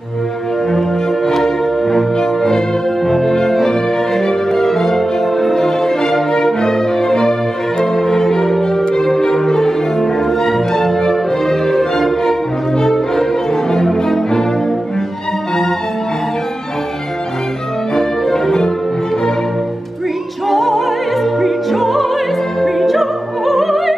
Bye.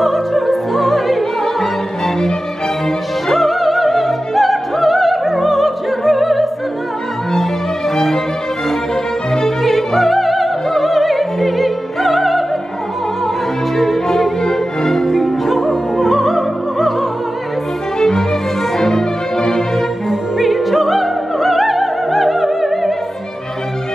waters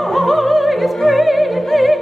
Oh, it's raining.